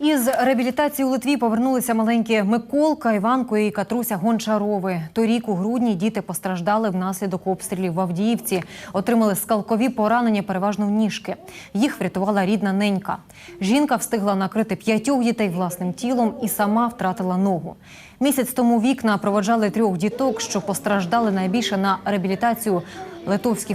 Із реабілітації у Литві повернулися маленькі Миколка, Іванко і Катруся Гончарови. Торік у грудні діти постраждали внаслідок обстрілів в Авдіївці, отримали скалкові поранення, переважно в ніжки. Їх врятувала рідна ненька. Жінка встигла накрити п'ятьох дітей власним тілом і сама втратила ногу. Місяць тому вікна проводжали трьох діток, що постраждали найбільше на реабілітацію. Литовські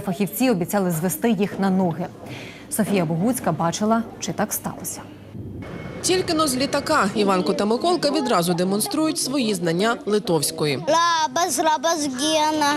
фахівці обіцяли звести їх на ноги. Софія Богуцька бачила, чи так сталося. Тільки но з літака Іванко та Миколка відразу демонструють свої знання литовської. Лабас, лабас гена.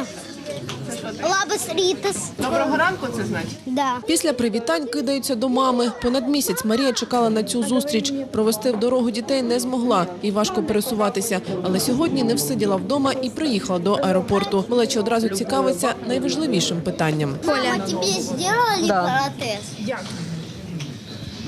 Лабас рітас. Доброго ранку, це значить. Да. Після привітань кидаються до мами. Понад місяць Марія чекала на цю зустріч. Провести в дорогу дітей не змогла і важко пересуватися. Але сьогодні не всиділа вдома і приїхала до аеропорту. Малечі одразу цікавиться найважливішим питанням. Мама, тебе сделали протез?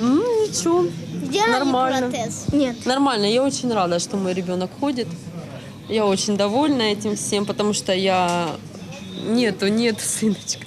М, Ничего, Сделали Нормально. протез? Нет. нормально. Я очень рада, что мой ребенок ходит. Я очень довольна этим всем, потому что я... Нету, нету, сыночка.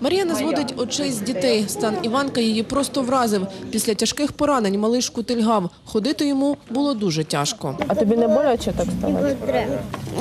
Марія не зводить очей з дітей. Стан Іванка її просто вразив. Після тяжких поранень малиш кутильгав. Ходити йому було дуже тяжко. А тобі не боляче так ставати?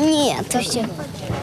Нет, вообще.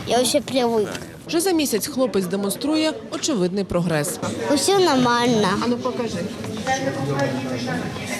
Я уже привык. Вже за місяць хлопець демонструє очевидний прогрес. Все нормально. А ну покажи.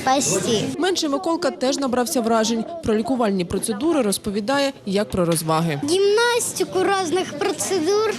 Почти. Менший Миколка теж набрався вражень. Про лікувальні процедури розповідає, як про розваги. Гімнастику різних процедур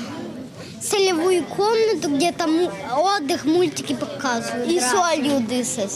Целевую комнату, где там отдых, мультики показывают. И солью дышать.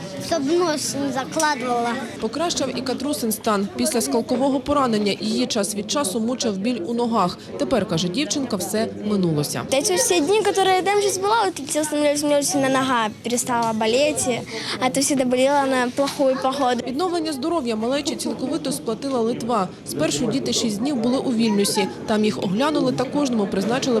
Чтобы нос не закладывала. Покращав і Катрусин стан. Після скалкового поранення її час від часу мучив біль у ногах. Тепер, каже дівчинка, все минулося. Вот Эти все дни, которые я там сейчас была, вот все становились, у меня очень сильно нога перестала болеть, и- а то всегда болела на плохую погоду. Відновлення здоров'я малечі цілковито сплатила Литва. Спершу діти шість днів були у Вільнюсі. Там їх оглянули та кожному призначили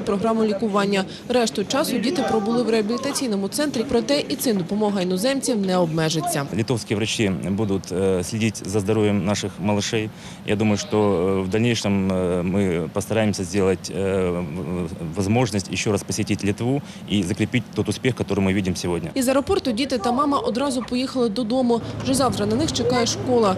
програму лікування. Решту часу діти пробули в реабілітаційному центрі, проте і цим допомога іноземців не обмежиться. Литовские врачи будут э, следить за здоровьем наших малышей. Я думаю, что э, в дальнейшем э, мы постараемся сделать э, в- возможность еще раз посетить Литву и закрепить тот успех, который мы видим сегодня. Із аеропорту діти та мама одразу поїхали додому. Вже завтра на них чекає школа.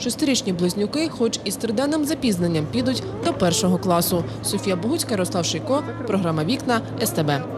Шестирічні близнюки, хоч і з триденним запізненням, підуть до першого класу. Софія Богуцька, Ярослав Шийко, програма Вікна СТБ.